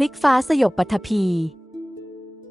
ลิกฟ้าสยบปัทภี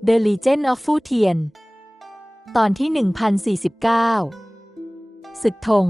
The Legend of Fu Tian ตอนที่ 1049 ศึกธง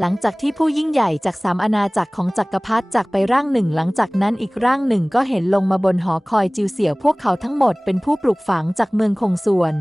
หลังจากที่ผู้ยิ่งใหญ่จากสามอาณาจักรของจักรพรรดิจากไปร่างหนึ่ง หลังจากนั้นอีกร่างหนึ่งก็เห็นลงมาบนหอคอยจิวเสี่ยวพวกเขาทั้งหมดเป็นผู้ปลูกฝังจากเมืองคงส่วน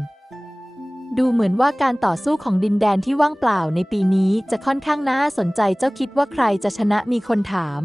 ดูเหมือนว่าการต่อสู้ของดินแดนที่ว่างเปล่าในปีนี้จะค่อนข้างน่าสนใจเจ้าคิดว่าใครจะชนะมีคนถาม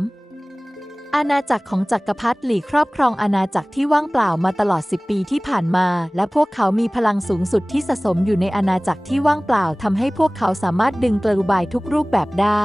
อาณาจักรของจักรพรรดิหลีครอบครองอาณาจักรที่ว่างเปล่ามาตลอด 10 ปีที่ผ่านมา และพวกเขามีพลังสูงสุดที่สะสมอยู่ในอาณาจักรที่ว่างเปล่าทำให้พวกเขาสามารถดึงกระบายทุกรูปแบบได้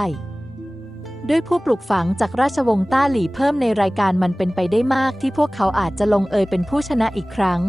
ด้วยผู้ปลูกฝังจากราชวงศ์ต้าหลี่เพิ่มในรายการมันเป็นไปได้มากที่พวกเขาอาจจะลงเอยเป็นผู้ชนะอีกครั้ง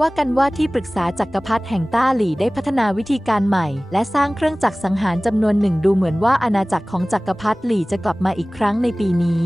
ว่ากันว่าที่ปรึกษาจักรพรรดิแห่งต้าหลี่ได้พัฒนาวิธีการใหม่ และสร้างเครื่องจักรสังหารจำนวนหนึ่งดูเหมือนว่าอาณาจักรของจักรพรรดิหลี่จะกลับมาอีกครั้งในปีนี้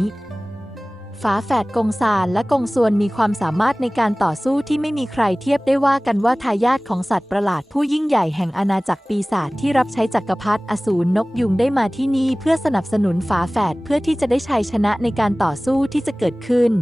ฝาแฝดกงซานและกงซวนมีความสามารถในการต่อสู้ที่ไม่มีใครเทียบได้ว่ากันว่าทายาทของสัตว์ประหลาดผู้ยิ่งใหญ่แห่งอาณาจักรปีศาจที่รับใช้จักรพรรดิอสูรนกยุงได้มาที่นี่เพื่อสนับสนุนฝาแฝดเพื่อที่จะได้ชัยชนะในการต่อสู้ที่จะเกิดขึ้น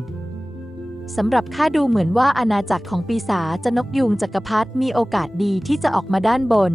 สำหรับข้าดูเหมือนว่าอาณาจักรของปีศาจจะนกยุงจักรพรรดิมีโอกาสดีที่จะออกมาด้านบน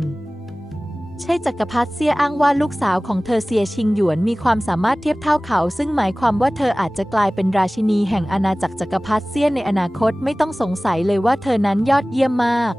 ใช่จักรพรรดิเซียอ้างว่าลูกสาวของเธอเซียชิงหยวนมีความสามารถเทียบเท่าเขา ซึ่งหมายความว่าเธออาจจะกลายเป็นราชินีแห่งอาณาจักรจักรพรรดิเซียในอนาคตไม่ต้องสงสัยเลยว่าเธอนั้นยอดเยี่ยมมาก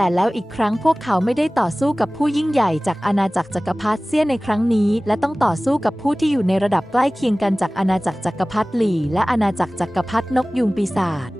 แต่แล้วอีกครั้งพวกเขาไม่ได้ต่อสู้กับผู้ยิ่งใหญ่จากอาณาจักรจักรพรรดิเซียในครั้งนี้ และต้องต่อสู้กับผู้ที่อยู่ในระดับใกล้เคียงกันจากอาณาจักรจักรพรรดิหลี่ และอาณาจักรจักรพรรดินกยุงปีศาจ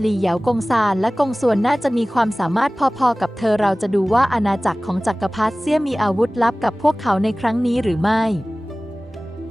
หลี่เหยากงซานและกงส่วนน่าจะมีความสามารถพอๆกับเธอเราจะดูว่าอาณาจักรของจักรพรรดิเซี่ยมีอาวุธลับกับพวกเขาในครั้งนี้หรือไม่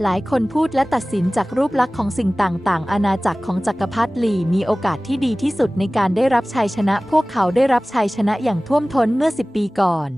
หลายคนพูดและตัดสินจากรูปลักษณ์ของสิ่งต่างๆ อาณาจักรของจักรพรรดิหลีมีโอกาสที่ดีที่สุดในการได้รับชัยชนะ พวกเขาได้รับชัยชนะอย่างท่วมท้นเมื่อ 10 ปีก่อน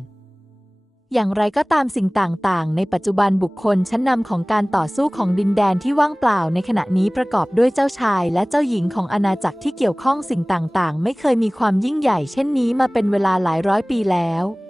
อย่างไรก็ตามสิ่งต่างๆ ในปัจจุบันบุคคลชั้นนำของการต่อสู้ของดินแดนที่ว่างเปล่าในขณะนี้ประกอบด้วยเจ้าชาย และเจ้าหญิงของอาณาจักรที่เกี่ยวข้องสิ่งต่างๆ ไม่เคยมีความยิ่งใหญ่ เช่นนี้มาเป็นเวลาหลายร้อยปีแล้ว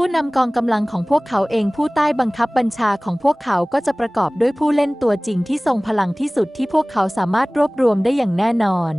ผู้นำกองกำลังของพวกเขาเองผู้ใต้บังคับบัญชาของพวกเขาก็จะประกอบด้วยผู้เล่นตัวจริงที่ทรงพลังที่สุดที่พวกเขาสามารถรวบรวมได้อย่างแน่นอน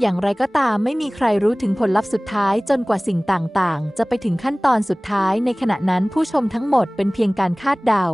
อย่างไรก็ตามไม่มีใครรู้ถึงผลลัพธ์สุดท้ายจนกว่าสิ่งต่างๆ จะไปถึงขั้นตอนสุดท้ายในขณะนั้นผู้ชมทั้งหมดเป็นเพียงการคาดเดา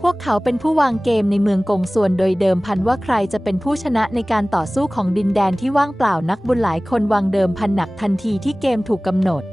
พวกเขาเป็นผู้วางเกมในเมืองกงส่วนโดยเดิมพันว่าใครจะเป็นผู้ชนะในการต่อสู้ของดินแดนที่ว่างเปล่านักบุญหลายคนวางเดิมพันหนักทันทีที่เกมถูกกำหนด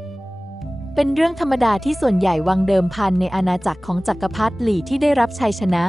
เป็นเรื่องธรรมดาที่ส่วนใหญ่วางเดิมพันในอาณาจักรของจักรพรรดิหลี่ที่ได้รับชัยชนะ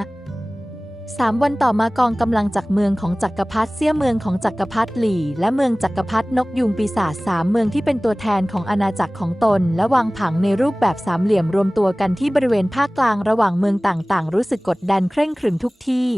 สามวันต่อมากองกำลังจากเมืองของจักรพรรดิเซี่ยเมืองของจักรพรรดิหลี่ และเมืองจักรพรรดินกยุงปีศาจสามเมืองที่เป็นตัวแทนของอาณาจักรของตน และวางผังในรูปแบบสามเหลี่ยมรวมตัวกันที่บริเวณภาคกลางระหว่างเมืองต่างๆ รู้สึกกดดันเคร่งครึมทุกที่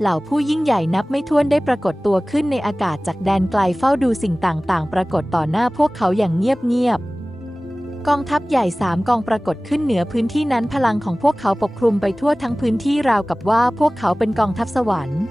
เหล่าผู้ยิ่งใหญ่นับไม่ถ้วนได้ปรากฏตัวขึ้นในอากาศจากแดนไกลเฝ้าดูสิ่งต่างๆ ปรากฏต่อหน้าพวกเขาอย่างเงียบๆ กองทัพใหญ่สามกองปรากฏขึ้นเหนือพื้นที่นั้นพลังของพวกเขาปกคลุมไปทั่วทั้งพื้นที่ราวกับว่าพวกเขาเป็นกองทัพสวรรค์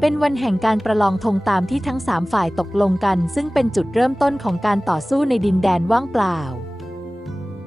เป็นวันแห่งการประลองธงตามที่ทั้งสามฝ่ายตกลงกัน ซึ่งเป็นจุดเริ่มต้นของการต่อสู้ในดินแดนว่างเปล่า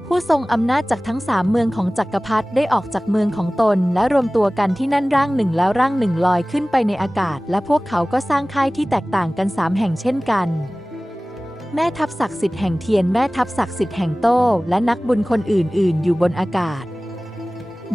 ผู้ทรงอำนาจจากทั้งสามเมืองของจักรพรรดิได้ออกจากเมืองของตน และรวมตัวกันที่นั่นร่างหนึ่งแล้วร่างหนึ่งลอยขึ้นไปในอากาศ และพวกเขาก็สร้างค่ายที่แตกต่างกันสามแห่งเช่นกัน แม่ทัพศักดิ์สิทธิ์แห่งเทียนแม่ทัพศักดิ์สิทธิ์แห่งโต้และนักบุญคนอื่น ๆ อยู่บนอากาศ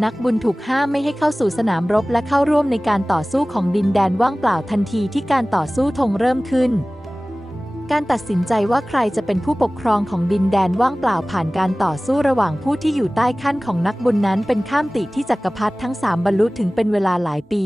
นักบุญถูกห้ามไม่ให้เข้าสู่สนามรบและเข้าร่วมในการต่อสู้ของดินแดนว่างเปล่าทันทีที่การต่อสู้ธงเริ่มขึ้น การตัดสินใจว่าใครจะเป็นผู้ปกครองของดินแดนว่างเปล่าผ่านการต่อสู้ระหว่างผู้ที่อยู่ใต้ขั้นของนักบุญนั้นเป็นข้ามติที่จักรพรรดิทั้งสามบรรลุถึงเป็นเวลาหลายปี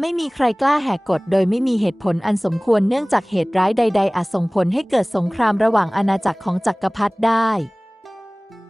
ไม่มีใครกล้าแหกกฎโดยไม่มีเหตุผลอันสมควรเนื่องจากเหตุร้ายใด ๆ อาจส่งผลให้เกิดสงครามระหว่างอาณาจักรของจักรพรรดิได้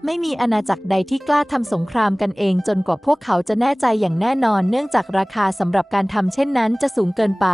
ไม่มีอาณาจักรใดที่กล้าทำสงครามกันเองจนกว่าพวกเขาจะแน่ใจอย่างแน่นอน เนื่องจากราคาสำหรับการทำเช่นนั้นจะสูงเกินไป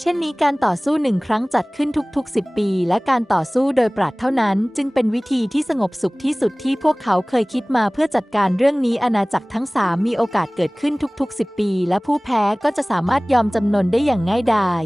เช่นนี้การต่อสู้หนึ่งครั้งจัดขึ้นทุกๆ 10 ปี และการต่อสู้โดยปราดเท่านั้น จึงเป็นวิธีที่สงบสุขที่สุดที่พวกเขาเคยคิดมาเพื่อจัดการเรื่องนี้อาณาจักรทั้งสามมีโอกาสเกิดขึ้นทุกๆ 10 ปี และผู้แพ้ก็จะสามารถยอมจำนนได้อย่างง่ายดาย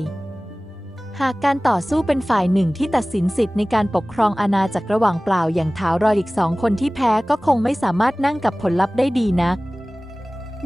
หากการต่อสู้เป็นฝ่ายหนึ่งที่ตัดสินสิทธิ์ในการปกครองอาณาจักรระหว่างเปล่าอย่างถาวรอีกสองคนที่แพ้ก็คงไม่สามารถนั่งกับผลลัพธ์ได้ดีนัก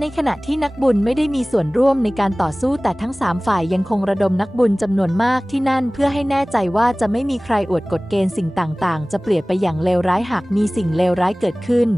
ในขณะที่นักบุญไม่ได้มีส่วนร่วมในการต่อสู้แต่ทั้งสามฝ่ายยังคงระดมนักบุญจำนวนมากที่นั่นเพื่อให้แน่ใจว่าจะไม่มีใครอวดกฎเกณฑ์สิ่งต่างๆ จะเปลี่ยนไปอย่างเลวร้ายหากมีสิ่งเลวร้ายเกิดขึ้น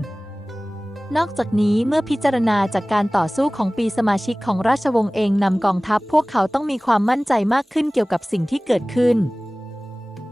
นอกจากนี้เมื่อพิจารณาจากการต่อสู้ของปีสมาชิกของราชวงศ์เองนำกองทัพพวกเขาต้องมีความมั่นใจมากขึ้นเกี่ยวกับสิ่งที่เกิดขึ้น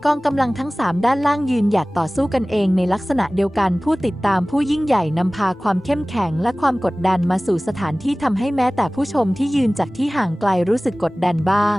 กองกำลังทั้งสามด้านล่างยืนหยัดต่อสู้กันเองในลักษณะเดียวกันผู้ติดตามผู้ยิ่งใหญ่นำพาความเข้มแข็งและความกดดันมาสู่สถานที่ทำให้แม้แต่ผู้ชมที่ยืนจากที่ห่างไกลรู้สึกกดดันบ้าง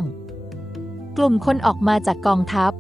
กลุ่มคนออกมาจากกองทัพ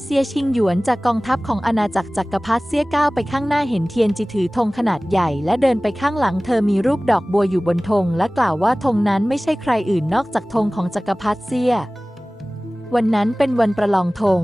เซียชิงหยวนจากกองทัพของอาณาจักรจักรพรรดิเซี่ยก้าวไปข้างหน้าเห็นเทียนจิถือธงขนาดใหญ่ และเดินไปข้างหลังเธอมีรูปดอกบัวอยู่บนธงและกล่าวว่าธงนั้นไม่ใช่ใครอื่นนอกจากธงของจักรพรรดิเซี่ย วันนั้นเป็นวันประลองธง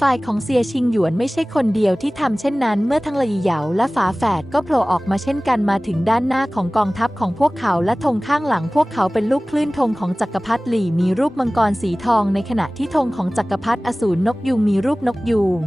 ฝ่ายของเซียชิงหยวนไม่ใช่คนเดียวที่ทำเช่นนั้น เมื่อทั้งหลีเหยาและฝาแฝดก็โผล่ออกมาเช่นกันมาถึงด้านหน้าของกองทัพของพวกเขาและธงข้างหลังพวกเขาเป็นลูกคลื่นธงของจักรพรรดิหลี่มีรูปมังกรสีทอง ในขณะที่ธงของจักรพรรดิอสูรนกยูงมีรูปนกยูง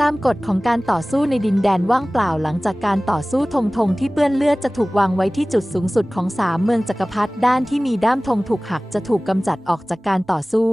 ตามกฎของการต่อสู้ในดินแดนว่างเปล่าหลังจากการต่อสู้ธงธงที่เปื้อนเลือดจะถูกวางไว้ที่จุดสูงสุดของสามเมืองจักรพรรดิด้านที่มีด้ามธงถูกหักจะถูกกำจัดออกจากการต่อสู้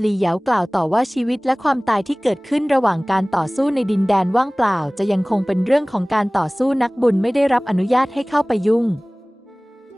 หลี่เหยากล่าวต่อว่าชีวิตและความตายที่เกิดขึ้นระหว่างการต่อสู้ในดินแดนว่างเปล่า จะยังคงเป็นเรื่องของการต่อสู้นักบุญไม่ได้รับอนุญาตให้เข้าไปยุ่ง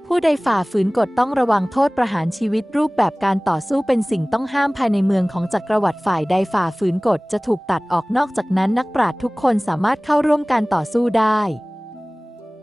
ผู้ใดฝ่าฝืนกฎต้องระวังโทษประหารชีวิตรูปแบบการต่อสู้เป็นสิ่งต้องห้ามภายในเมืองของจักรวรรดิฝ่ายใดฝ่าฝืนกฎจะถูกตัดออกนอกจากนั้นนักปราชญ์ทุกคนสามารถเข้าร่วมการต่อสู้ได้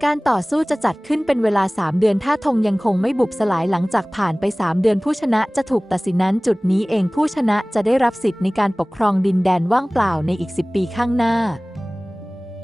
การต่อสู้จะจัดขึ้นเป็นเวลา 3 เดือนถ้าธงยังคงไม่บุบสลายหลังจากผ่านไป 3 เดือนผู้ชนะจะถูกตัดสินนั้นจุดนี้เองผู้ชนะจะได้รับสิทธิ์ในการปกครองดินแดนว่างเปล่าในอีก 10 ปีข้างหน้า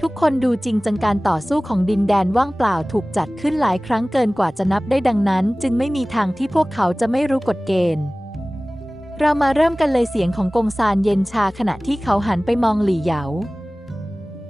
ทุกคนดูจริงจังการต่อสู้ของดินแดนว่างเปล่าถูกจัดขึ้นหลายครั้งเกินกว่าจะนับได้ดังนั้น จึงไม่มีทางที่พวกเขาจะไม่รู้กฎเกณฑ์ เรามาเริ่มกันเลยเสียงของกงซานเย็นชาขณะที่เขาหันไปมองหลี่เหยา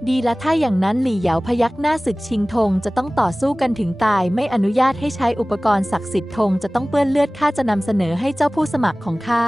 ดีละถ้าอย่างนั้นหลี่เหยาพยักหน้าศึกชิงธงจะต้องต่อสู้กันถึงตาย ไม่อนุญาตให้ใช้อุปกรณ์ศักดิ์สิทธิ์ธงจะต้องเปื้อนเลือดข้าจะนำเสนอให้เจ้าผู้สมัครของข้า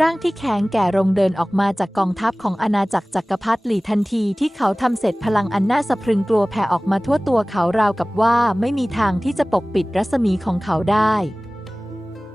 ร่างที่แข็งแก่รงเดินออกมาจากกองทัพของอาณาจักรจักรพรรดิหลีทันทีที่เขาทำเสร็จพลังอันน่าสะพรึงกลัวแผ่ออกมาทั่วตัวเขาราวกับว่าไม่มีทางที่จะปกปิดรัศมีของเขาได้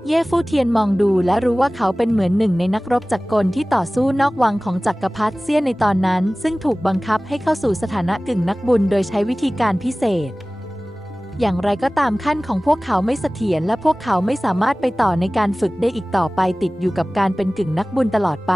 เย่ฟู่เทียนมองดูและรู้ว่าเขาเป็นเหมือนหนึ่งในนักรบจักรกลที่ต่อสู้นอกวังของจักรพรรดิเซี่ยในตอนนั้น ซึ่งถูกบังคับให้เข้าสู่สถานะกึ่งนักบุญโดยใช้วิธีการพิเศษ อย่างไรก็ตามขั้นของพวกเขาไม่เสถียรและพวกเขาไม่สามารถไปต่อในการฝึกได้อีกต่อไปติดอยู่กับการเป็นกึ่งนักบุญตลอดไป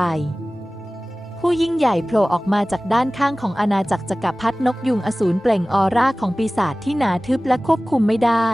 ผู้ยิ่งใหญ่โผล่ออกมาจากด้านข้างของอาณาจักรจักรพรรดินกยุงอสูรเปล่งออร่าของปีศาจที่หนาทึบและควบคุมไม่ได้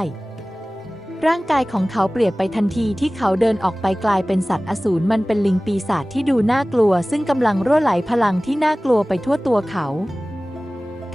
ร่างกายของเขาเปลี่ยนไปทันทีที่เขาเดินออกไปกลายเป็นสัตว์อสูรมันเป็นลิงปีศาจที่ดูน่ากลัว ซึ่งกำลังรั่วไหลพลังที่น่ากลัวไปทั่วตัวเขา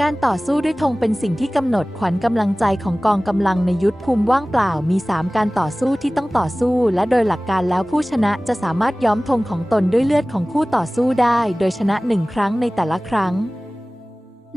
การต่อสู้ด้วยธงเป็นสิ่งที่กำหนดขวัญกำลังใจของกองกำลังในยุทธภูมิว่างเปล่ามี 3 การต่อสู้ที่ต้องต่อสู้ และโดยหลักการแล้วผู้ชนะจะสามารถย้อมธงของตนด้วยเลือดของคู่ต่อสู้ได้ โดยชนะหนึ่งครั้งในแต่ละครั้ง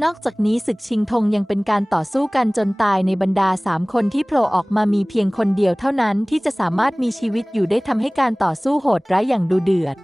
นอกจากนี้ศึกชิงธงยังเป็นการต่อสู้กันจนตายในบรรดาสามคนที่โผล่ออกมามีเพียงคนเดียวเท่านั้นที่จะสามารถมีชีวิตอยู่ได้ทำให้การต่อสู้โหดร้ายอย่างดูเดือด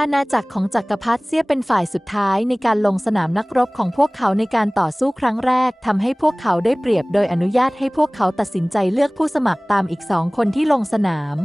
อาณาจักรของจักรพรรดิเซียเป็นฝ่ายสุดท้ายในการลงสนามนักรบของพวกเขาในการต่อสู้ครั้งแรกทำให้พวกเขาได้เปรียบโดยอนุญาตให้พวกเขาตัดสินใจเลือกผู้สมัครตามอีกสองคนที่ลงสนาม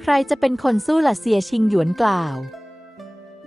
ใครจะเป็นคนสู้ล่ะเซียชิงหยวนกล่าว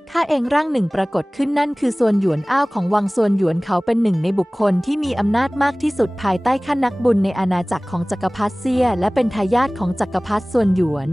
ข้าเองร่างหนึ่งปรากฏขึ้นนั่นคือส่วนหยวนอ้าวของวังส่วนหยวนเขาเป็นหนึ่งในบุคคลที่มีอำนาจมากที่สุดภายใต้ขั้นนักบุญในอาณาจักรของจักรพรรดิเซีย และเป็นทายาทของจักรพรรดิส่วนหยวน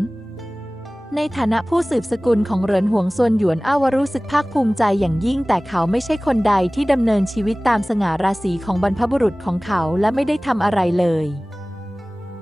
ในฐานะผู้สืบสกุลของเหรินหวงส่วนหยวนอ้าวรู้สึกภาคภูมิใจอย่างยิ่งแต่เขาไม่ใช่คนใดที่ดำเนินชีวิตตามสง่าราศีของบรรพบุรุษของเขาและไม่ได้ทำอะไรเลย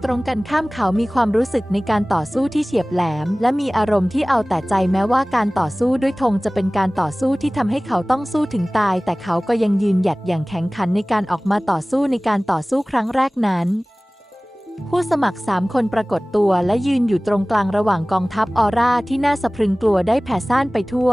ตรงกันข้ามเขามีความรู้สึกในการต่อสู้ที่เฉียบแหลม และมีอารมณ์ที่เอาแต่ใจแม้ว่าการต่อสู้ด้วยธงจะเป็นการต่อสู้ที่ทำให้เขาต้องสู้ถึงตาย แต่เขาก็ยังยืนหยัดอย่างแข็งขันในการออกมาต่อสู้ในการต่อสู้ครั้งแรกนั้น ผู้สมัครสามคนปรากฏตัวและยืนอยู่ตรงกลางระหว่างกองทัพออร่าที่น่าสะพรึงกลัวได้แผ่ซ่านไปทั่ว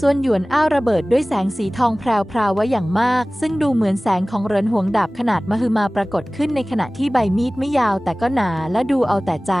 ส่วนหยวนอ้าวระเบิดด้วยแสงสีทองแพรวพราวไว้อย่างมาก ซึ่งดูเหมือนแสงของเหรินหวงดาบขนาดมหึมาปรากฏขึ้นในขณะที่ใบมีดไม่ยาวแต่ก็หนาและดูเอาแต่ใจ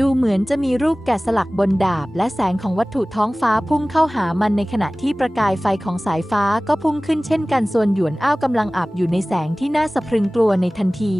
ดูเหมือนจะมีรูปแกะสลักบนดาบ และแสงของวัตถุท้องฟ้าพุ่งเข้าหามันในขณะที่ประกายไฟของสายฟ้าก็พุ่งขึ้นเช่นกันส่วนหยวนอ้าวกำลังอาบอยู่ในแสงที่น่าสะพรึงกลัวในทันที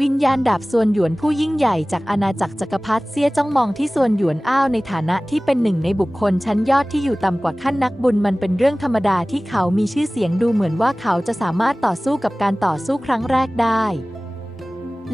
วิญญาณดาบส่วนหยวนผู้ยิ่งใหญ่จากอาณาจักรจักรพรรดิเสียจ้องมองที่ส่วนหยวนอ้าวในฐานะที่เป็นหนึ่งในบุคคลชั้นยอดที่อยู่ต่ำกว่าขั้นนักบุญมันเป็นเรื่องธรรมดาที่เขามีชื่อเสียงดูเหมือนว่าเขาจะสามารถต่อสู้กับการต่อสู้ครั้งแรกได้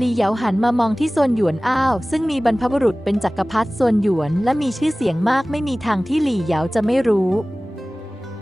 ลีเหยาหันมามองที่ส่วนหยวนอ้าว ซึ่งมีบรรพบุรุษเป็นจักรพรรดิส่วนหยวนและมีชื่อเสียงมากไม่มีทางที่หลี่เหยาจะไม่รู้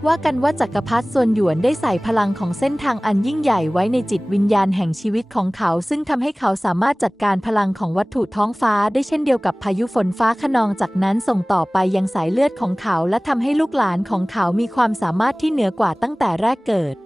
ว่ากันว่าจักรพรรดิส่วนหยวนได้ใส่พลังของเส้นทางอันยิ่งใหญ่ไว้ในจิตวิญญาณแห่งชีวิตของเขา ซึ่งทำให้เขาสามารถจัดการพลังของวัตถุท้องฟ้าได้เช่นเดียวกับพายุฝนฟ้าขนองจากนั้นส่งต่อไปยังสายเลือดของเขา และทำให้ลูกหลานของเขามีความสามารถที่เหนือกว่าตั้งแต่แรกเกิด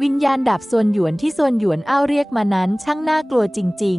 วิญญาณดาบส่วนหยวนที่ส่วนหยวนอ้าวเรียกมานั้นช่างน่ากลัวจริง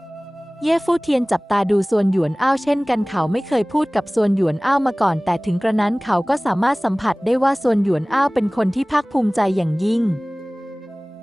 ๆ เย่ฟู่เทียนจับตาดูส่วนหยวนอ้าวเช่นกันเขาไม่เคยพูดกับส่วนหยวนอ้าวมาก่อน แต่ถึงกระนั้นเขาก็สามารถสัมผัสได้ว่าส่วนหยวนอ้าวเป็นคนที่ภาคภูมิใจอย่างยิ่ง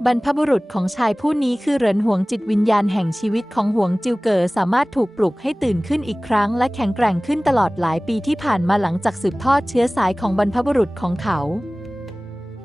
บรรพบุรุษของชายผู้นี้คือเหรินหวงจิตวิญญาณแห่งชีวิตของหวงจิวเก๋อสามารถถูกปลุกให้ตื่นขึ้นอีกครั้ง และแข็งแกร่งขึ้นตลอดหลายปีที่ผ่านมาหลังจากสืบทอดเชื้อสายของบรรพบุรุษของเขา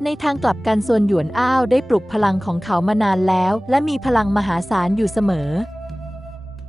ในทางกลับกันส่วนหยวนอ้าวได้ปลุกพลังของเขามานานแล้ว และมีพลังมหาศาลอยู่เสมอ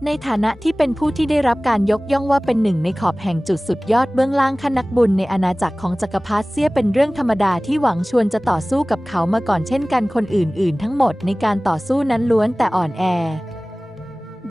ในฐานะที่เป็นผู้ที่ได้รับการยกย่องว่าเป็นหนึ่งในขอบแห่งจุดสุดยอดเบื้องล่างขั้นนักบุญในอาณาจักรของจักรพรรดิเสียเป็นเรื่องธรรมดาที่หวังชวนจะต่อสู้กับเขามาก่อนเช่นกันคนอื่น ๆ ทั้งหมดในการต่อสู้นั้นล้วนแต่อ่อนแอ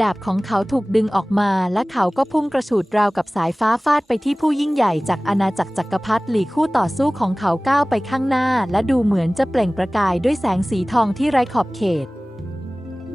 ดาบของเขาถูกดึงออกมาและเขาก็พุ่งกระฉูดราวกับสายฟ้าฟาดไปที่ผู้ยิ่งใหญ่จากอาณาจักรจักรพรรดิหลีคู่ต่อสู้ของเขาก้าวไปข้างหน้า และดูเหมือนจะเปล่งประกายด้วยแสงสีทองที่ไร้ขอบเขต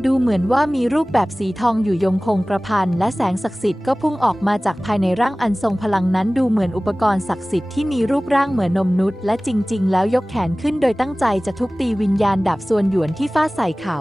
ดูเหมือนว่ามีรูปแบบสีทองอยู่ยงคงกระพันและแสงศักดิ์สิทธิ์ก็พุ่งออกมาจากภายในร่างอันทรงพลังนั้นดูเหมือนอุปกรณ์ศักดิ์สิทธิ์ที่มีรูปร่างเหมือนนมนุษย์และจริง ๆ แล้วยกแขนขึ้นโดยตั้งใจจะทุบตีวิญญาณดาบส่วนหยวนที่ฟาดใส่เขา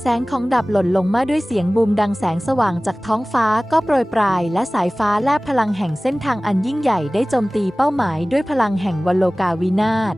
แสงของดาบหล่นลงมาด้วยเสียงบูมดังแสงสว่างจากท้องฟ้าก็โปรยปลาย และสายฟ้าแลบพลังแห่งเส้นทางอันยิ่งใหญ่ได้โจมตีเป้าหมายด้วยพลังแห่งวัลโลกาวินาศ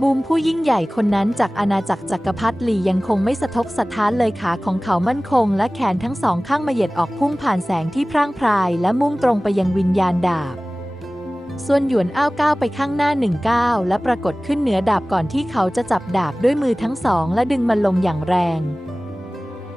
บูมผู้ยิ่งใหญ่คนนั้นจากอาณาจักรจักรพรรดิลียังคงไม่สะทกสะท้านเลยขาของเขามั่นคง และแขนทั้งสองข้างมาเหยียดออกพุ่งผ่านแสงที่พร่างพราย และมุ่งตรงไปยังวิญญาณดาบ ส่วนหยวนอ้าวก้าวไปข้างหน้าหนึ่งก้าวและปรากฏขึ้นเหนือดาบก่อนที่เขาจะจับดาบด้วยมือทั้งสอง และดึงมันลงอย่างแรง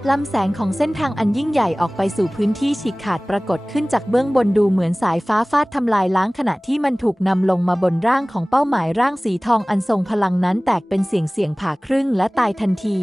ลำแสงของเส้นทางอันยิ่งใหญ่ออกไปสู่พื้นที่ฉีกขาดปรากฏขึ้นจากเบื้องบนดูเหมือนสายฟ้าฟาดทำลายล้างขณะที่มันถูกนำลงมาบนร่างของเป้าหมายร่างสีทองอันทรงพลังนั้นแตกเป็นเสียงเสียงผ่าครึ่งและตายทันที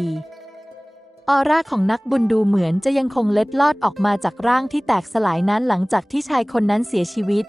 ออร่าของนักบุญดูเหมือนจะยังคงเล็ดลอดออกมาจากร่างที่แตกสลายนั้นหลังจากที่ชายคนนั้นเสียชีวิต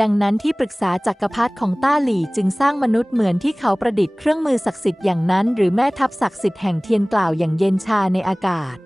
ดังนั้นที่ปรึกษาจักรพรรดิของต้าหลี่จึงสร้างมนุษย์เหมือนที่เขาประดิษฐ์เครื่องมือศักดิ์สิทธิ์อย่างนั้น หรือแม่ทัพศักดิ์สิทธิ์แห่งเทียนกล่าวอย่างเย็นชาในอากาศ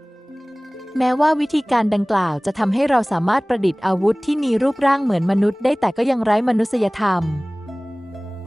แม้ว่าวิธีการดังกล่าวจะทำให้เราสามารถประดิษฐ์อาวุธที่มีรูปร่างเหมือนมนุษย์ได้แต่ก็ยังไร้มนุษยธรรม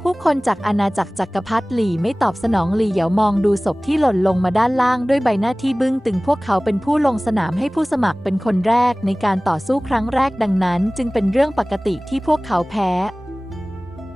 ผู้คนจากอาณาจักรจักรพรรดิหลี่ไม่ตอบสนองหลี่เหยามองดูศพที่หล่นลงมาด้านล่างด้วยใบหน้าที่บึ้งตึงพวกเขาเป็นผู้ลงสนามให้ผู้สมัครเป็นคนแรกในการต่อสู้ครั้งแรกดังนั้น จึงเป็นเรื่องปกติที่พวกเขาแพ้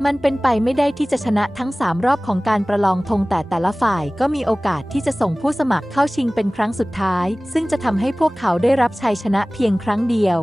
มันเป็นไปไม่ได้ที่จะชนะทั้ง 3 รอบของการประลองธงแต่แต่ละฝ่ายก็มีโอกาสที่จะส่งผู้สมัครเข้าชิงเป็นครั้งสุดท้าย ซึ่งจะทำให้พวกเขาได้รับชัยชนะเพียงครั้งเดียว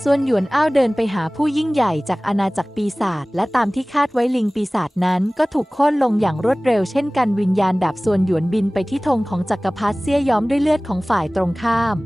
ส่วนหยวนอ้าวเดินไปหาผู้ยิ่งใหญ่จากอาณาจักรปีศาจและตามที่คาดไว้ลิงปีศาจนั้นก็ถูกโค่นลงอย่างรวดเร็วเช่นกันวิญญาณดาบส่วนหยวนบินไปที่ธงของจักรพรรดิเสี้ยย้อมด้วยเลือดของฝ่ายตรงข้าม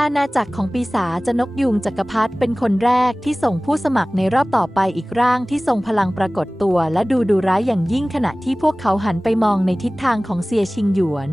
อาณาจักรของปีศาจจะนกยูงจักรพรรดิเป็นคนแรกที่ส่งผู้สมัครในรอบต่อไปอีกร่างที่ทรงพลังปรากฏตัวและดูดูร้ายอย่างยิ่งขณะที่พวกเขาหันไปมองในทิศทางของเซียชิงหยวน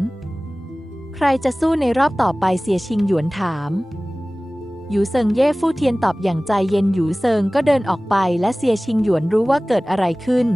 ใครจะสู้ในรอบต่อไปเซียชิงหยวนถาม หยูเซิงเย่ฟู่เทียนตอบอย่างใจเย็นหยูเซิงก็เดินออกไปและเซียชิงหยวนรู้ว่าเกิดอะไรขึ้น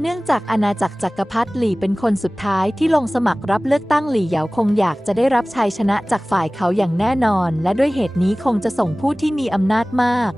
เนื่องจากอาณาจักรจักรพรรดิหลี่เป็นคนสุดท้ายที่ลงสมัครรับเลือกตั้งหลี่เหยาคงอยากจะได้รับชัยชนะจากฝ่ายเขาอย่างแน่นอน และด้วยเหตุนี้คงจะส่งผู้ที่มีอำนาจมาก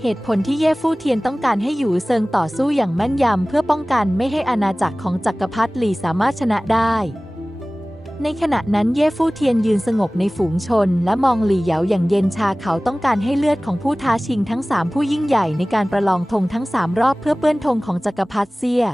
เหตุผลที่เย่ฟู่เทียนต้องการให้หยูเซิงต่อสู้อย่างแม่นยำเพื่อป้องกันไม่ให้อาณาจักรของจักรพรรดิหลี่สามารถชนะได้ ในขณะนั้นเย่ฟู่เทียนยืนสงบในฝูงชน และมองหลี่เหยาอย่างเย็นชาเขาต้องการให้เลือดของผู้ท้าชิงทั้งสามผู้ยิ่งใหญ่ในการประลองธงทั้งสามรอบเพื่อเปื้อนธงของจักรพรรดิเซีย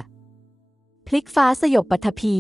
พลิกฟ้าสยบปัทภี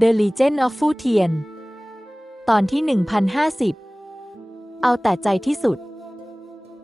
The Legend of ฟู่เทียน ตอนที่ 1050 เอาแต่ใจที่สุด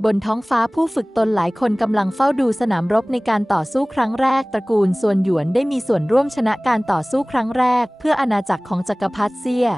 บนท้องฟ้าผู้ฝึกตนหลายคนกำลังเฝ้าดูสนามรบในการต่อสู้ครั้งแรก ตระกูลส่วนหยวนได้มีส่วนร่วมชนะการต่อสู้ครั้งแรก เพื่ออาณาจักรของจักรพรรดิเซีย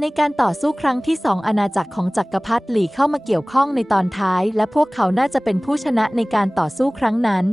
ในการต่อสู้ครั้งที่สองอาณาจักรของจักรพรรดิหลี่เข้ามาเกี่ยวข้องในตอนท้าย และพวกเขาน่าจะเป็นผู้ชนะในการต่อสู้ครั้งนั้น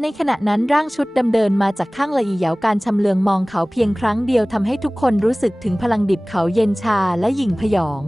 ในขณะนั้นร่างชุดดำเดินมาจากข้างละอีเหยาการชำเลืองมองเขาเพียงครั้งเดียวทำให้ทุกคนรู้สึกถึงพลังดิบเขาเย็นชาและหยิ่งพยอง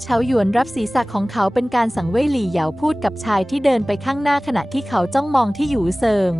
เฉาหยวนรับศีรษะของเขาเป็นการสังเวยหลี่เหยาพูดกับชายที่เดินไปข้างหน้าขณะที่เขาจ้องมองที่อยู่เซิง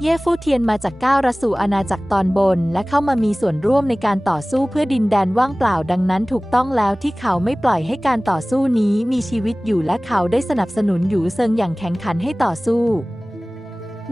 เย่ฟู่เทียนมาจากก้าวระสู่อาณาจักรตอนบน และเข้ามามีส่วนร่วมในการต่อสู้เพื่อดินแดนว่างเปล่าดังนั้นถูกต้องแล้วที่เขาไม่ปล่อยให้การต่อสู้นี้มีชีวิตอยู่และเขาได้สนับสนุนหยูเซิงอย่างแข็งขันให้ต่อสู้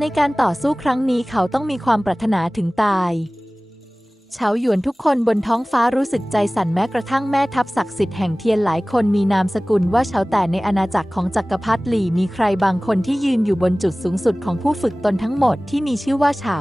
ในการต่อสู้ครั้งนี้เขาต้องมีความปรารถนาถึงตาย เฉาหยวนทุกคนบนท้องฟ้ารู้สึกใจสั่นแม้กระทั่งแม่ทัพศักดิ์สิทธิ์แห่งเทียนหลายคนมีนามสกุลว่าเฉาแต่ในอาณาจักรของจักรพรรดิหลี่มีใครบางคนที่ยืนอยู่บนจุดสูงสุดของผู้ฝึกตนทั้งหมดที่มีชื่อว่าเฉา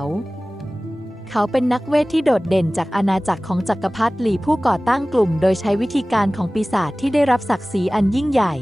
เขาเป็นนักเวทที่โดดเด่นจากอาณาจักรของจักรพรรดิหลี่ผู้ก่อตั้งกลุ่ม โดยใช้วิธีการของปีศาจที่ได้รับศักดิ์ศรีอันยิ่งใหญ่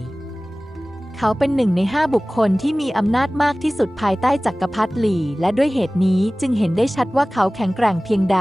เขาเป็นหนึ่งในห้าบุคคลที่มีอำนาจมากที่สุดภายใต้จักรพรรดิหลี่ และด้วยเหตุนี้จึงเห็นได้ชัดว่าเขาแข็งแกร่งเพียงใด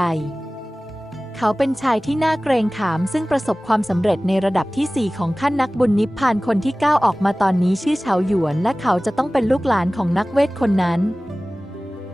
เขาเป็นชายที่น่าเกรงขาม ซึ่งประสบความสำเร็จในระดับที่ 4 ของขั้นนักบุญนิพพานคนที่ก้าวออกมาตอนนี้ชื่อเฉาหยวน และเขาจะต้องเป็นลูกหลานของนักเวทคนนั้น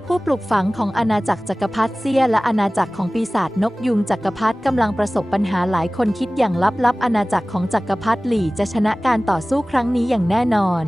ผู้ปลูกฝังของอาณาจักรจักรพรรดิเซีย และอาณาจักรของปีศาจนกยุงจักรพรรดิกำลังประสบปัญหาหลายคนคิดอย่างลับๆอาณาจักรของจักรพรรดิหลี่จะชนะการต่อสู้ครั้งนี้อย่างแน่นอน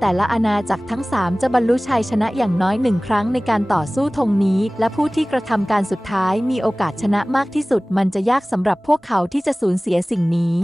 แต่ละอาณาจักรทั้ง 3 จะบรรลุชัยชนะอย่างน้อยหนึ่งครั้งในการต่อสู้ธงนี้ และผู้ที่กระทำการสุดท้ายมีโอกาสชนะมากที่สุด มันจะยากสำหรับพวกเขาที่จะสูญเสียสิ่งนี้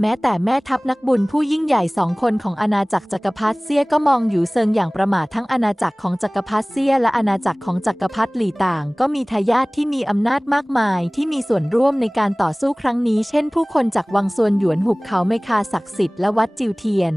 แม้แต่แม่ทัพนักบุญผู้ยิ่งใหญ่สองคนของอาณาจักรจักรพรรดิเซียก็มองอยู่เซิงอย่างประมาททั้งอาณาจักรของจักรพรรดิเซีย และอาณาจักรของจักรพรรดิหลี่ต่าง ก็มีทายาทที่มีอำนาจมากมาย ที่มีส่วนร่วมในการต่อสู้ครั้งนี้ เช่น ผู้คนจากวังซวนหยวนหุบเขาไมคาศักดิ์สิทธิ์และวัดจิวเทียน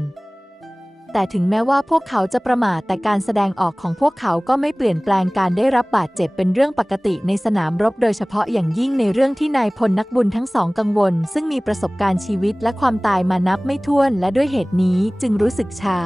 แต่ถึงแม้ว่าพวกเขาจะประมาทแต่การแสดงออกของพวกเขาก็ไม่เปลี่ยนแปลงการได้รับบาดเจ็บเป็นเรื่องปกติในสนามรบโดยเฉพาะอย่างยิ่งในเรื่องที่นายพลนักบุญทั้งสองกังวล ซึ่งมีประสบการณ์ชีวิตและความตายมานับไม่ถ้วนและด้วยเหตุนี้จึงรู้สึกชา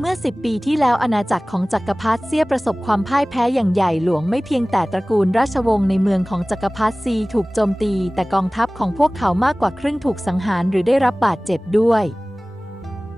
เมื่อ 10 ปีที่แล้วอาณาจักรของจักรพรรดิเซียประสบความพ่ายแพ้อย่างใหญ่หลวงไม่เพียงแต่ตระกูลราชวงศ์ในเมืองของจักรพรรดิซีถูกโจมตี แต่กองทัพของพวกเขามากกว่าครึ่งถูกสังหารหรือได้รับบาดเจ็บด้วย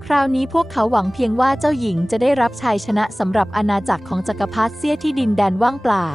คราวนี้พวกเขาหวังเพียงว่าเจ้าหญิงจะได้รับชัยชนะสำหรับอาณาจักรของจักรพรรดิเซียที่ดินแดนว่างเปล่า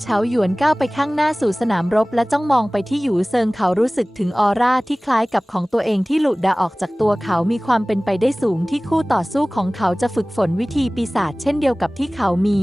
เฉาหยวนก้าวไปข้างหน้าสู่สนามรบและจ้องมองไปที่หยูเซิงเขารู้สึกถึงออร่าที่คล้ายกับของตัวเองที่หลุดดาออกจากตัวเขามีความเป็นไปได้สูงที่คู่ต่อสู้ของเขาจะฝึกฝนวิธีปีศาจเช่นเดียวกับที่เขามี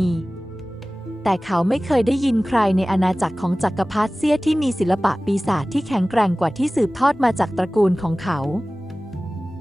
แต่เขาไม่เคยได้ยินใครในอาณาจักรของจักรพรรดิเซียที่มีศิลปะปีศาจที่แข็งแกร่งกว่าที่สืบทอดมาจากตระกูลของเขา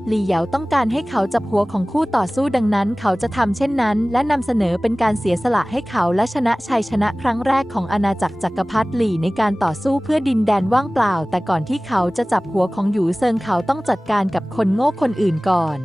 หลี่เหยาต้องการให้เขาจับหัวของคู่ต่อสู้ดังนั้น เขาจะทำเช่นนั้น และนำเสนอเป็นการเสียสละให้เขาและชนะชัยชนะครั้งแรกของอาณาจักรจักรพรรดิหลี่ในการต่อสู้เพื่อดินแดนว่างเปล่า แต่ก่อนที่เขาจะจับหัวของหยูเซิงเขาต้องจัดการกับคนโง่คนอื่นก่อน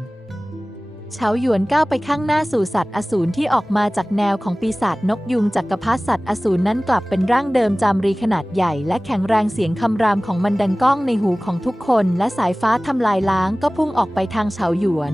เฉาหยวนก้าวไปข้างหน้าสู่สัตว์อสูรที่ออกมาจากแนวของปีศาจนกยุงจักรพรรดิสัตว์อสูรนั้นกลับเป็นร่างเดิมจามรีขนาดใหญ่ และแข็งแรงเสียงคำรามของมันดังก้องในหูของทุกคน และสายฟ้าทำลายล้างก็พุ่งออกไปทางเฉาหยวน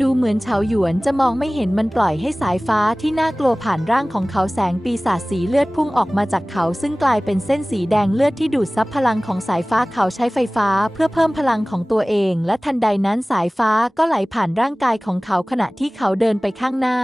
ดูเหมือนเฉาหยวนจะมองไม่เห็นมันปล่อยให้สายฟ้าที่น่ากลัวผ่านร่างของเขาแสงปีศาจสีเลือดพุ่งออกมาจากเขาซึ่งกลายเป็นเส้นสีแดงเลือดที่ดูดซับพลังของสายฟ้าเขาใช้ไฟฟ้าเพื่อเพิ่มพลังของตัวเอง และทันใดนั้นสายฟ้าก็ไหลผ่านร่างกายของเขาขณะที่เขาเดินไปข้างหน้า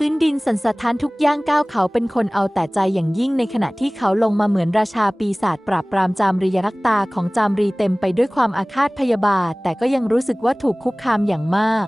พื้นดินสั่นสะท้านทุกย่างก้าวเขาเป็นคนเอาแต่ใจอย่างยิ่งในขณะที่เขาลงมาเหมือนราชาปีศาจปราบปรามจามรียักษ์ตาของจามรีเต็มไปด้วยความอาฆาตพยาบาท แต่ก็ยังรู้สึกว่าถูกคุกคามอย่างมาก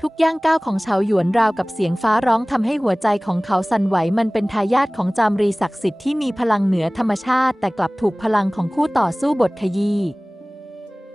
ทุกย่างก้าวของเฉาหยวนราวกับเสียงฟ้าร้องทำให้หัวใจของเขาสั่นไหวมันเป็นทายาทของจามรีศักดิ์สิทธิ์ที่มีพลังเหนือธรรมชาติ แต่กลับถูกพลังของคู่ต่อสู้บทขยี้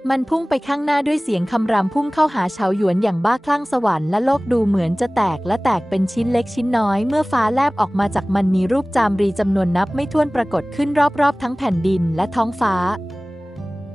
มันพุ่งไปข้างหน้าด้วยเสียงคำรามพุ่งเข้าหาเฉาหยวนอย่างบ้าคลั่งสวรรค์และโลกดูเหมือนจะแตกและแตกเป็นชิ้นเล็กชิ้นน้อย เมื่อฟ้าแลบออกมาจากมันมีรูปจามรีจำนวนนับไม่ถ้วนปรากฏขึ้นรอบๆ ทั้งแผ่นดินและท้องฟ้า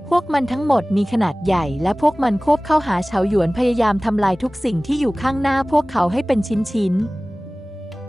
พวกมันทั้งหมดมีขนาดใหญ่ และพวกมันควบเข้าหาเฉาหยวนพยายามทำลายทุกสิ่งที่อยู่ข้างหน้าพวกเขาให้เป็นชิ้นๆ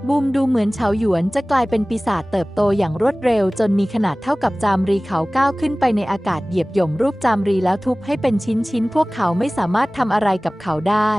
บูมดูเหมือนเฉาหยวนจะกลายเป็นปีศาจเติบโตอย่างรวดเร็ว จนมีขนาดเท่ากับจามรีเขาก้าวขึ้นไปในอากาศเหยียบหย่มรูปจามรีแล้วทุบให้เป็นชิ้นชิ้นๆพวกเขาไม่สามารถทำอะไรกับเขาได้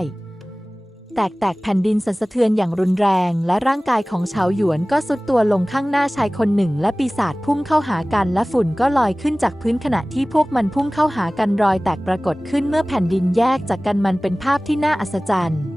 แตกแตกแผ่นดินสั่นสะเทือนอย่างรุนแรง และร่างกายของเฉาหยวนก็สุดตัวลงข้างหน้าชายคนหนึ่ง และปีศาจพุ่งเข้าหากันและฝุ่นก็ลอยขึ้นจากพื้นขณะที่พวกมันพุ่งเข้าหากันรอยแตกปรากฏขึ้นเมื่อแผ่นดินแยกจากกันมันเป็นภาพที่น่าอัศจรรย์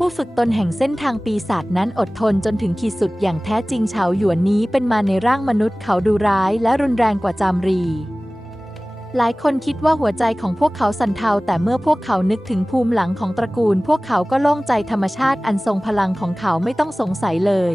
ผู้ฝึกตนแห่งเส้นทางปีศาจนั้นอดทนจนถึงขีดสุดอย่างแท้จริงเฉาหยวนนี้เป็นมาในร่างมนุษย์เขาดูร้ายและรุนแรงกว่าจามรี หลายคนคิดว่าหัวใจของพวกเขาสั่นเทาแต่เมื่อพวกเขานึกถึงภูมิหลังของตระกูล พวกเขาก็โล่งใจธรรมชาติอันทรงพลังของเขาไม่ต้องสงสัยเลย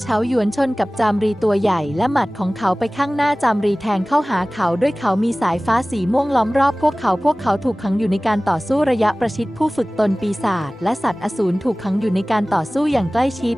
เฉาหยวนชนกับจามรีตัวใหญ่และหมัดของเขาไปข้างหน้าจามรีแทงเข้าหาเขาด้วยเขามีสายฟ้าสีม่วงล้อมรอบพวกเขาพวกเขาถูกขังอยู่ในการต่อสู้ระยะประชิดผู้ฝึกตนปีศาจและสัตว์อสูรถูกขังอยู่ในการต่อสู้อย่างใกล้ชิด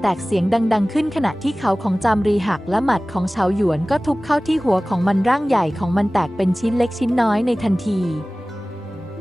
แตกเสียงดัง ๆ ขึ้นขณะที่เขาของจามรีหักและหมัดของเฉาหยวนก็ทุบเข้าที่หัวของมันร่างใหญ่ของมันแตกเป็นชิ้นเล็กชิ้นน้อยในทันที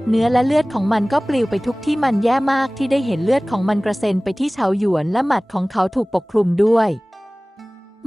เนื้อและเลือดของมันก็ปลิวไปทุกที่มันแย่มากที่ได้เห็นเลือดของมันกระเซ็นไปที่เฉาหยวนและหมัดของเขาถูกปกคลุมด้วย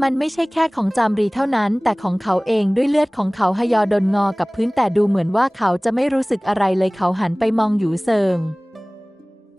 มันไม่ใช่แค่ของจามรีเท่านั้น แต่ของเขาเองด้วยเลือดของเขาหยอดนงอกับพื้นแต่ดูเหมือนว่าเขาจะไม่รู้สึกอะไรเลยเขาหันไปมองหยูเซิง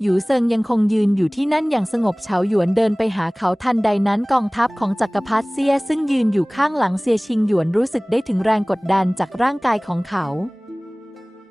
หยูเซิงยังคงยืนอยู่ที่นั่นอย่างสงบเฉาหยวนเดินไปหาเขาทันใดนั้นกองทัพของจักรพรรดิเซียซึ่งยืนอยู่ข้างหลังเซียชิงหยวนรู้สึกได้ถึงแรงกดดันจากร่างกายของเขา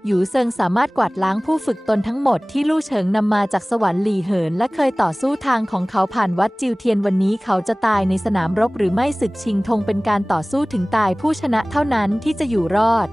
หยูเซิงสามารถกวาดล้างผู้ฝึกตนทั้งหมดที่ลู่เฉิงนำมาจากสวรรค์หลี่เหิน และเคยต่อสู้ทางของเขาผ่านวัดจิวเทียนวันนี้เขาจะตายในสนามรบหรือไม่ศึกชิงธงเป็นการต่อสู้ถึงตายผู้ชนะเท่านั้นที่จะอยู่รอด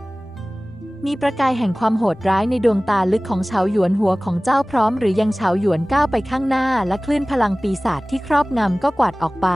มีประกายแห่งความโหดร้ายในดวงตาลึกของเฉาหยวนหัวของเจ้าพร้อม หรือยังเฉาหยวนก้าวไปข้างหน้า และคลื่นพลังปีศาจที่ครอบงำก็กวาดออกไป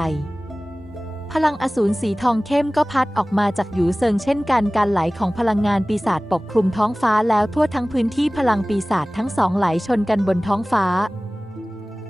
พลังอสูรสีทองเข้มก็พัดออกมาจากหยูเซิงเช่นกันการไหลของพลังงานปีศาจปกคลุมท้องฟ้าแล้วทั่วทั้งพื้นที่พลังปีศาจทั้งสองไหลชนกันบนท้องฟ้า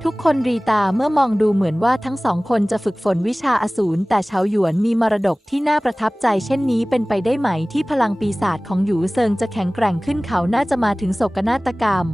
ทุกคนรีตาเมื่อมองดูเหมือนว่าทั้งสองคนจะฝึกฝนวิชาอสูรแต่เฉาหยวนมีมรดกที่น่าประทับใจเช่นนี้เป็นไปได้ไหมที่พลังปีศาจของหยูเซิงจะแข็งแกร่งขึ้นเขาน่าจะมาถึงโศกนาฏกรรม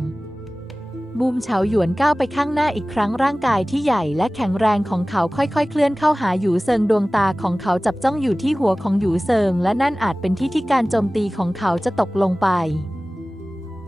บูมเฉาหยวนก้าวไปข้างหน้าอีกครั้งร่างกายที่ใหญ่และแข็งแรงของเขาค่อยๆ เคลื่อนเข้าหาหยูเซิงดวงตาของเขาจับจ้องอยู่ที่หัวของหยูเซิง และนั่นอาจเป็นที่ที่การโจมตีของเขาจะตกลงไป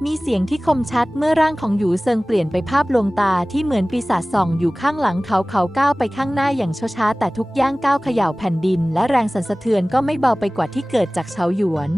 มีเสียงที่คมชัดเมื่อร่างของหยูเซิงเปลี่ยนไปภาพลวงตาที่เหมือนปีศาจส่องอยู่ข้างหลังเขาเขาก้าวไปข้างหน้าอย่างช้าๆแต่ทุกย่างก้าวเขย่าแผ่นดิน และแรงสั่นสะเทือนก็ไม่เบาไปกว่าที่เกิดจากเฉาหยวน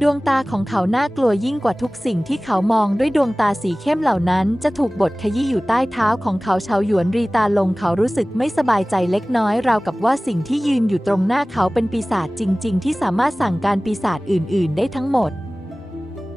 ดวงตาของเขาน่ากลัวยิ่งกว่าทุกสิ่งที่เขามองด้วยดวงตาสีเข้มเหล่านั้น จะถูกบดขยี้อยู่ใต้เท้าของเขาเฉาหยวนรีตาลงเขารู้สึกไม่สบายใจเล็กน้อยราวกับว่าสิ่งที่ยืนอยู่ตรงหน้าเขาเป็นปีศาจจริง ๆ ที่สามารถสั่งการปีศาจอื่น ๆ ได้ทั้งหมด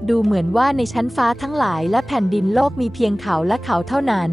ดูเหมือนว่าในชั้นฟ้าทั้งหลายและแผ่นดินโลกมีเพียงเขาและเขาเท่านั้น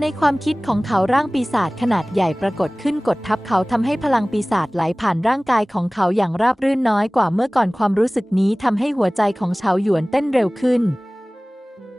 ในความคิดของเขาร่างปีศาจขนาดใหญ่ปรากฏขึ้นกดทับเขาทำให้พลังปีศาจไหลผ่านร่างกายของเขาอย่างราบรื่นน้อยกว่าเมื่อก่อนความรู้สึกนี้ทำให้หัวใจของเฉาหยวนเต้นเร็วขึ้น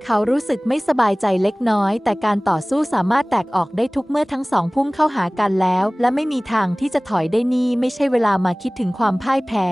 เขารู้สึกไม่สบายใจเล็กน้อย แต่การต่อสู้สามารถแตกออกได้ทุกเมื่อทั้งสองพุ่งเข้าหากันแล้ว และไม่มีทางที่จะถอยได้นี่ไม่ใช่เวลามาคิดถึงความพ่ายแพ้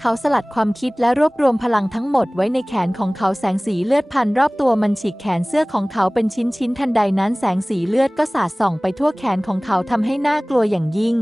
เขาสลัดความคิดและรวบรวมพลังทั้งหมดไว้ในแขนของเขาแสงสีเลือดพันรอบตัวมันฉีกแขนเสื้อของเขาเป็นชิ้นๆทันใดนั้นแสงสีเลือดก็สาดส่องไปทั่วแขนของเขาทำให้น่ากลัวอย่างยิ่ง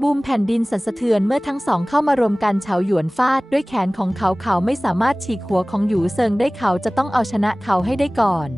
บูมแผ่นดินสั่นสะเทือนเมื่อทั้งสองเข้ามารวมกันเฉาหยวนฟาดด้วยแขนของเขาเขาไม่สามารถฉีกหัวของหยูเซิงได้เขาจะต้องเอาชนะเขาให้ได้ก่อน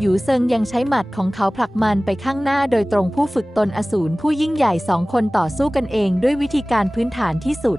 หยูเซิงยังใช้หมัดของเขาผลักมันไปข้างหน้าโดยตรงผู้ฝึกตนอสูรผู้ยิ่งใหญ่สองคนต่อสู้กันเองด้วยวิธีการพื้นฐานที่สุด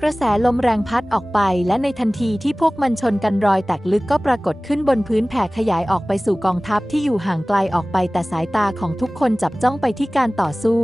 กระแสลมแรงพัดออกไปและในทันทีที่พวกมันชนกันรอยแตกลึกก็ปรากฏขึ้นบนพื้นแผ่ขยายออกไปสู่กองทัพที่อยู่ห่างไกลออกไปแต่สายตาของทุกคนจับจ้องไปที่การต่อสู้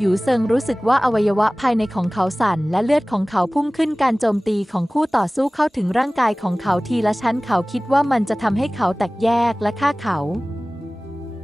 หยูเซิงรู้สึกว่าอวัยวะภายในของเขาสั่น และเลือดของเขาพุ่งขึ้นการโจมตีของคู่ต่อสู้เข้าถึงร่างกายของเขาทีละชั้นเขาคิดว่ามันจะทำให้เขาแตกแยกและฆ่าเขา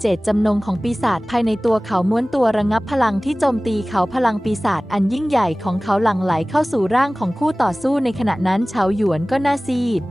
เจตจำนงของปีศาจภายในตัวเขาม้วนตัวระงับพลังที่โจมตีเขาพลังปีศาจอันยิ่งใหญ่ของเขาหลั่งไหลเข้าสู่ร่างของคู่ต่อสู้ในขณะนั้นเฉาหยวนก็น่าซีด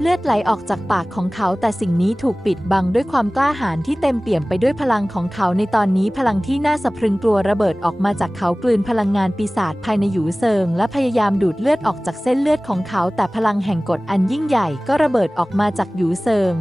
เลือดไหลออกจากปากของเขา แต่สิ่งนี้ถูกปิดบังด้วยความกล้าหาญที่เต็มเปี่ยมไปด้วยพลังของเขาในตอนนี้พลังที่น่าสะพรึงกลัวระเบิดออกมาจากเขากลืนพลังงานปีศาจภายในหยูเซิง และพยายามดูดเลือดออกจากเส้นเลือดของเขา แต่พลังแห่งกฎอันยิ่งใหญ่ก็ระเบิดออกมาจากหยูเซิง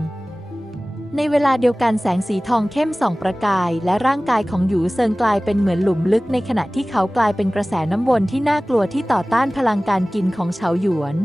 ในเวลาเดียวกันแสงสีทองเข้มส่องประกาย และร่างกายของหยูเซิงกลายเป็นเหมือนหลุมลึก ในขณะที่เขากลายเป็นกระแสน้ำวนที่น่ากลัวที่ต่อต้านพลังการกินของเฉาหยวน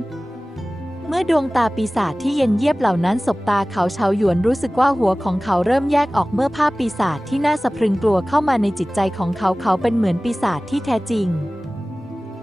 เมื่อดวงตาปีศาจที่เย็นเยียบเหล่านั้นสบตาเขาเฉาหยวนรู้สึกว่าหัวของเขาเริ่มแยกออกเมื่อภาพปีศาจที่น่าสะพรึงกลัวเข้ามาในจิตใจของเขาเขาเป็นเหมือนปีศาจที่แท้จริง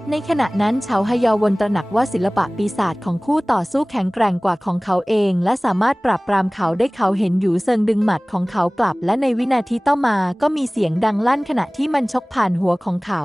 ในขณะนั้นเฉาฮยอวนตระหนักว่าศิลปะปีศาจของคู่ต่อสู้แข็งแกร่งกว่าของเขาเอง และสามารถปราบปรามเขาได้เขาเห็นหยูเซิงดึงหมัดของเขากลับ และในวินาทีต่อมาก็มีเสียงดังลั่นขณะที่มันชกผ่านหัวของเขา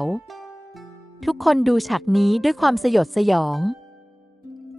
ทุกคนดูฉากนี้ด้วยความสยดสยอง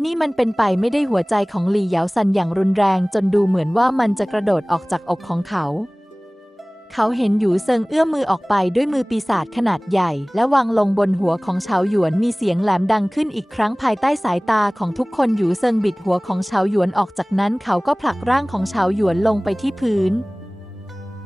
นี่มันเป็นไปไม่ได้หัวใจของหลี่เหยาซันอย่างรุนแรงจนดูเหมือนว่ามันจะกระโดดออกจากอกของเขา เขาเห็นหยูเซิงเอื้อมมือออกไปด้วยมือปีศาจขนาดใหญ่ และวางลงบนหัวของเฉาหยวนมีเสียงแหลมดังขึ้นอีกครั้งภายใต้สายตาของทุกคนหยูเซิงบิดหัวของเฉาหยวนออกจากนั้นเขาก็ผลักร่างของเฉาหยวนลงไปที่พื้น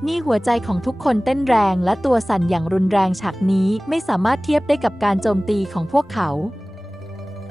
นี่หัวใจของทุกคนเต้นแรงและตัวสั่นอย่างรุนแรงฉากนี้ไม่สามารถเทียบได้กับการโจมตีของพวกเขา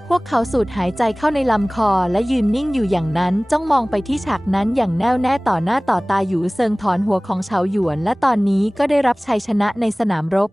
พวกเขาสูดหายใจเข้าในลำคอและยืนนิ่งอยู่อย่างนั้นจ้องมองไปที่ฉากนั้นอย่างแน่วแน่ต่อหน้าต่อตาอยู่เซิงถอนหัวของเฉาหยวน และตอนนี้ก็ได้รับชัยชนะในสนามรบ